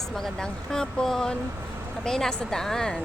guys, magandang hapon. Kami nasa daan.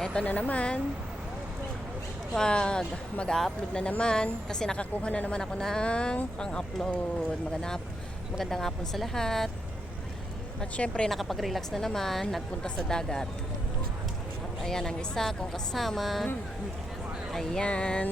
Eto na naman. Wag, mag-upload na naman kasi nakakuha na naman ako ng pang-upload. Magandang, magandang hapon sa lahat. At syempre, nakapag-relax na naman, nagpunta sa dagat. At ayan ang isa kong kasama. Ayan.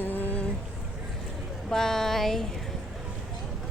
Bye.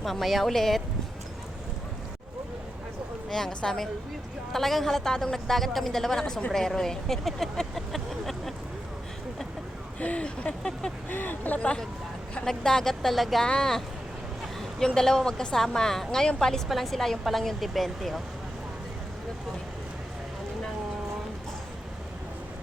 Mamaya ulit. Ayan, kasama. Talagang halatadong nagdagat kami dalawa, nakasombrero eh. Halata. Nagdagat talaga. Yung dalawa magkasama. Ngayon, palis pa lang sila, yung pa lang yung debente, oh. Ano ng...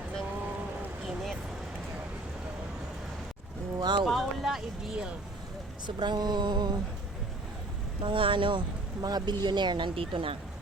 ng init. Wow. Paula Edil. Sobrang mga ano, mga billionaire nandito na.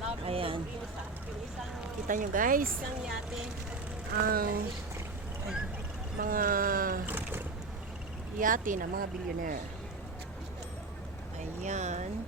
Ayan. Kita nyo guys, ang mga yate na mga billionaire. Ayan.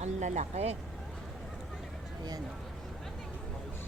Ang lalaki. Ayan.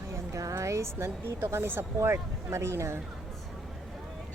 Ayan guys, nandito kami sa Port Marina.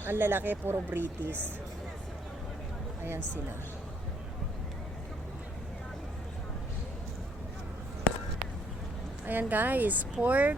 Ang lalaki, puro British. Ayan sila. Ayan guys, Port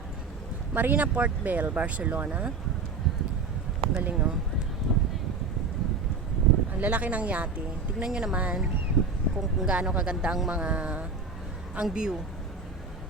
Marina Port Bell, Barcelona. Ang Galing oh. Ang lalaki ng yate. Tignan nyo naman kung, kung gaano kaganda ang mga ang view.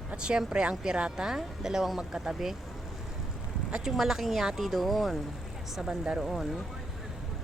At syempre, ang pirata, dalawang magkatabi. At yung malaking yate doon, sa banda roon.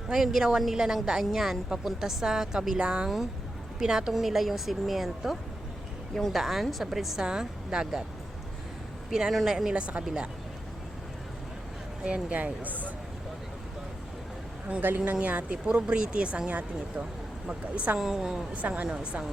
Ngayon, ginawan nila ng daan yan, papunta sa kabilang, pinatong nila yung simyento, yung daan sa bridge sa dagat. Pinano na nila sa kabila. Ayan guys. Ang galing ng yate. Puro British ang yating ito. Mag, isang, isang ano, isang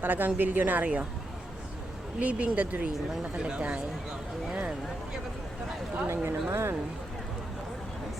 talagang bilyonaryo. Living the dream ang nakalagay. Ayan. Tingnan nyo naman.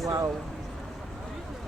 Wow.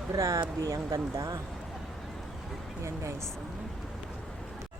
Grabe, ang ganda. Ayan guys.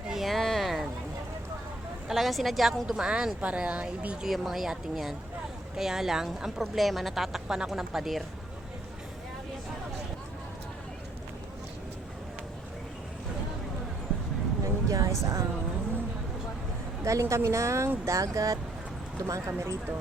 Ayan. Talagang sinadya akong dumaan para i-video yung mga yating yan. Kaya lang, ang problema, natatakpan ako ng pader. Yan guys, ang galing kami ng dagat. Dumaan kami rito.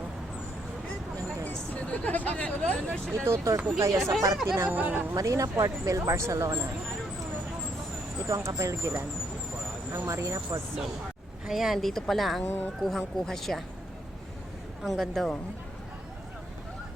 Yan guys. Itutur ko kayo sa parte ng Marina Port Bell, Barcelona. Ito ang kapaligiran ng Marina Port Bell. Ayan, dito pala ang kuhang-kuha siya. Ang ganda oh.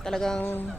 Talagang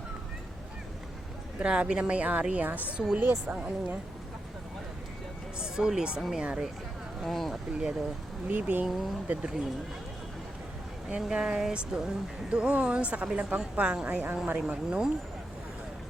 grabe na may-ari ah. Sulis ang ano niya. Sulis ang may-ari. Ang apelyado. Living the dream. Ayan guys, doon, doon sa kabilang pangpang ay ang Marimagnum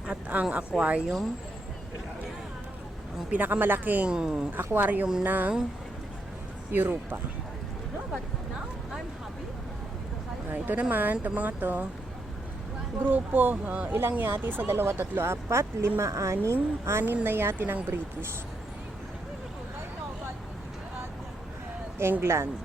at ang aquarium. Ang pinakamalaking aquarium ng Europa. No, but now I'm happy. Ah, ito naman, itong mga to, grupo, ah, ilang yati sa dalawa, tatlo, apat, lima, anim, anim na yati ng British. England.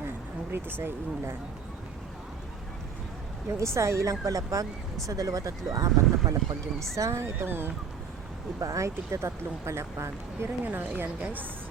Yan, ang British ay England. Yung isa ay ilang palapag, isa, dalawa, tatlo, apat na palapag yung isa. Itong iba ay tigta tatlong palapag. Pero nyo na, ayan guys.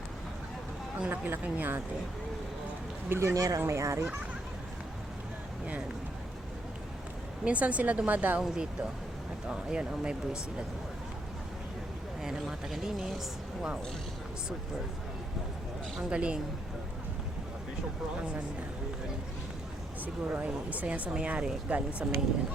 Ang laki-laking yate. Bilyonera ang may-ari. Yan. Minsan sila dumadaong dito. At oh, ayun, oh, may buhay sila doon. Ayan ang mga tagalinis. Wow. Super. Ang galing. Ang ganda. Siguro ay isa yan sa may-ari. Galing sa may ano.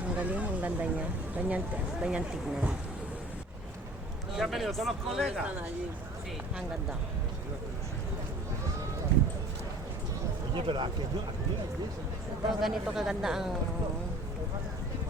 Ang galing, ang ganda niya. Ganyan, ganyan tignan. ¿Ya han venido todos los colegas? Ang ganda. Oye, pero aquí, aquí, aquí. Ito, ganito kaganda ang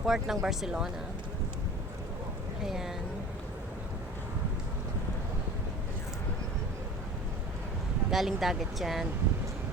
port ng Barcelona. Ayan. Galing dagat yan.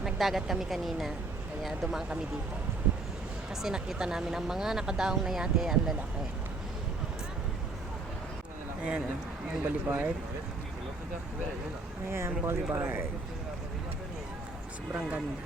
Nagdagat kami kanina. Kaya dumaan kami dito. Kasi nakita namin ang mga nakadaong na yate ang lalaki. Ayan, oh, ang boulevard. Ayan, boulevard. Sobrang ganda.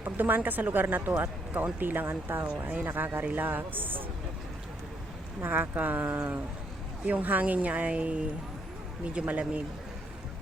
Pag dumaan ka sa lugar na to at kaunti lang ang tao, ay nakaka-relax. Nakaka... Yung hangin niya ay medyo malamig.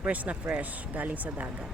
Fresh na fresh, galing sa dagat.